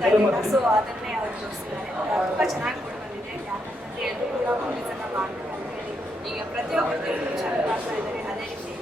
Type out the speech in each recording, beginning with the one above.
ಹೋಗ್ತಾ ಇರಲಿಲ್ಲ ಸೊ ಅದನ್ನೇ ಅವ್ರು ತೋರಿಸಿದ್ದಾರೆ. ತುಂಬ ಚೆನ್ನಾಗಿ ಕೂಡ ಬಂದಿದೆ. ಯಾಕಂತಂದ್ರೆ ಎಲ್ಲರೂ ಮೂವೀಸನ್ನು ಮಾಡಬೇಕಂತ ಹೇಳಿ ಈಗ ಪ್ರತಿಯೊಬ್ಬರದ್ದು ಚೆನ್ನಾಗಿ ಮಾಡ್ತಾ ಇದ್ದಾರೆ. ಅದೇ ರೀತಿ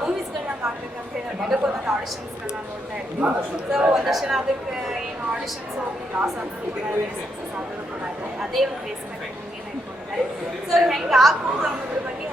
ಮೂವೀಸ್ಗಳನ್ನ ಮಾಡ್ಬೇಕಂತ ಹೇಳಿ ಮೊದಲು ಒಂದೊಂದು ಆಡಿಷನ್ಸ್ಗಳನ್ನ ನೋಡ್ತಾ ಇರ್ತೀವಿ ಸೊ ಒಂದಷ್ಟು ಅದಕ್ಕೆ ಏನು ಆಡಿಷನ್ಸ್ ಹೋಗಿ ಲಾಸ್ ಆದರೂ ಕೂಡ ಸಕ್ಸಸ್ ಆದರೂ ಕೂಡ ಇದೆ. ಅದೇ ಒಂದು ಬೇಸ್ ಮೇಲೆ ಮೂವಿನ ಇಟ್ಕೊಂಡಿದ್ದಾರೆ. ಸೊ ಹೆಂಗೆ ಆಗ್ಬೋದು ಅನ್ನೋದ್ರ ಬಗ್ಗೆ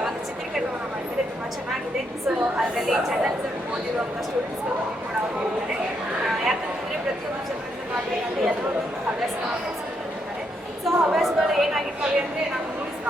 ಒಂದು ಚಿತ್ರೀಕರಣವನ್ನು ಮಾಡಿದರೆ ತುಂಬ ಚೆನ್ನಾಗಿದೆ. ಸೊ ಅದರಲ್ಲಿ ಚಾನಲ್ಸ್ ಓದಿರುವಂಥ ಸ್ಟೂಡೆಂಟ್ಸ್ಗಳ ಬಗ್ಗೆ ಕೂಡ ಅವರು ಹೇಳಿದ್ದಾರೆ ಆ, ಯಾಕಂತಂದ್ರೆ ಪ್ರತಿಯೊಂದು ಜರ್ನಲಿಸಮ್ ಮಾಡಬೇಕಂದ್ರೆ ಎಲ್ಲರೂ ಒಂದು ಹವ್ಯಾಸಗಳನ್ನ ಬೆಳೆಸ್ಕೊಂಡಿರ್ತಾರೆ ಸೊ ಹವ್ಯಾಸಗಳು ಏನಾಗಿರ್ತವೆ ಅಂದರೆ ನಾವು ಮೂವೀಸ್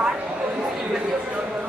ಪ್ರತಿಯೊಬ್ಬರು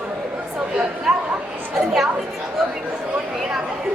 ಸೊ ಇವಾಗ ಅದಕ್ಕೆ ಯಾವ ರೀತಿ ತಗೋಬೇಕು ತಗೊಂಡು ಏನಾಗುತ್ತೆ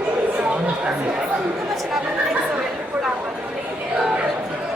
ಅಂತ ತುಂಬ ಚೆನ್ನಾಗಿ ಬಂದಿದೆ ಸೊ ಎಲ್ಲರೂ ಕೂಡ ಬಂದು ನೋಡಿ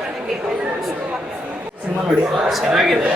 ನನಗೆ ಎಲ್ಲರೂ ಶುಭವಾಗ್ತದೆ ಸಿನಿಮಾ ನೋಡಿ. ಚೆನ್ನಾಗಿದೆ.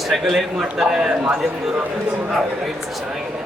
ಸ್ಟ್ರಗಲ್ ಹೇಗೆ ಮಾಡ್ತಾರೆ ಮಾಧ್ಯಮದವರು ಅನ್ನೋದು ರೈಟ್ಸ್ ಚೆನ್ನಾಗಿದೆ.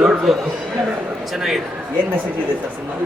ನೋಡ್ಬೋದು. ಚೆನ್ನಾಗಿದೆ. ಏನು ಮೆಸೇಜ್ ಇದೆ ಸರ್ ಸಿನಿಮಾ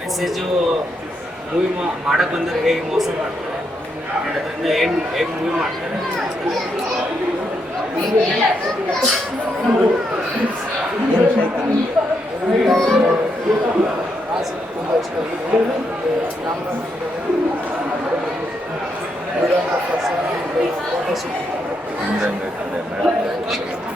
ಮೆಸೇಜು ಮೂವಿ ಮಾಡಕ್ಕೆ ಬಂದವ್ರಿಗೆ ಹೇಗೆ ಮೋಸ ಮಾಡ್ತಾರೆ ಆ್ಯಂಡ್ ಅದರಿಂದ ಏನು ಹೇಗೆ ಮೂವಿ ಮಾಡ್ತಾರೆ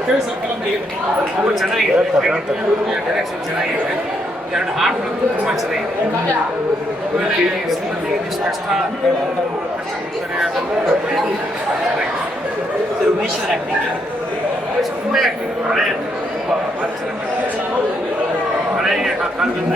ತುಂಬ ಚೆನ್ನಾಗಿದೆ ಡೈರೆಕ್ಷನ್ ಚೆನ್ನಾಗಿದೆ ಎರಡು ಹಾಡುಗಳು ತುಂಬ ಚೆನ್ನಾಗಿದೆ ಆಮೇಲೆ ಸುಮ್ಮನೆ ಇದಿಷ್ಟು ಕಷ್ಟ ಕಷ್ಟಪಡ್ತಾರೆ ಅದನ್ನು ಚೆನ್ನಾಗಿದೆ ಉಮೇಶ್ ಅವ್ರ ಆ್ಯಕ್ಟಿಂಗ್ ತುಂಬ ಹಳೆ ತುಂಬ ಭಾಳ ಚೆನ್ನಾಗಿ ಹಳೆಯ ಕಾಲದಿಂದ